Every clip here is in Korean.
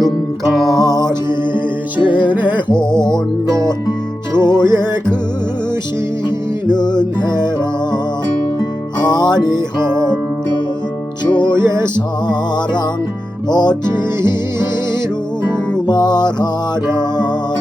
지금까지 지내온 것 주의 크시는 해라. 아니 없는 주의 사랑 어찌 이루 말하랴.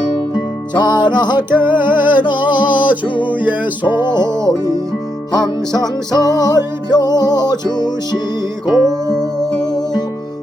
자나 깨나 주의 손이 항상 살펴주시고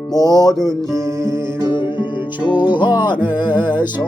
모든 일을 주 안에서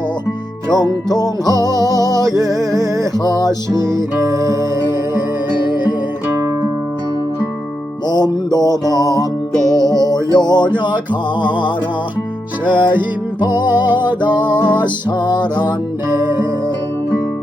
병통하게 하시네. 몸도 마음도 연약하라 세힘 받아 살았네.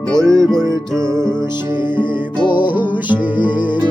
물불 듯이 부으시는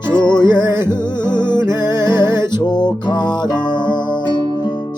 주의 은혜 족하다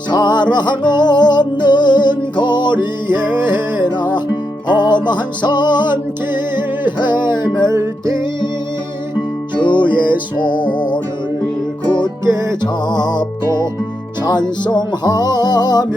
사랑 없는 거리에나 험한 산길 헤맬 때 주의 손을 굳게 잡고 찬송하며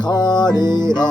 가리라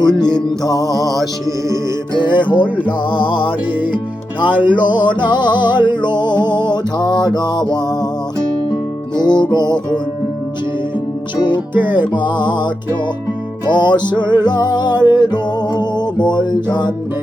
주님 다시 배올 날이 날로 날로 다가와 무거운 짐 주께 맡겨 벗을 날도 멀잖네.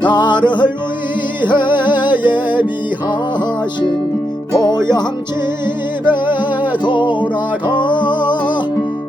나를 위해 예비하신 고향 집에 돌아가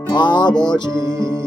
아버지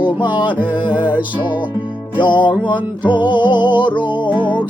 의품 안에서 영원토록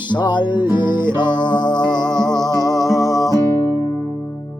살리라